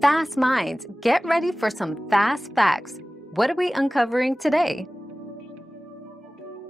Fast minds, get ready for some fast facts. What are we uncovering today?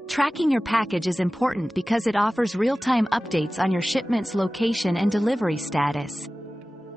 Tracking your package is important because it offers real-time updates on your shipment's location and delivery status.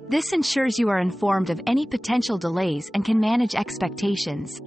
This ensures you are informed of any potential delays and can manage expectations.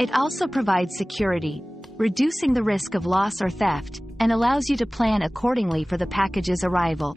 It also provides security, reducing the risk of loss or theft, and allows you to plan accordingly for the package's arrival.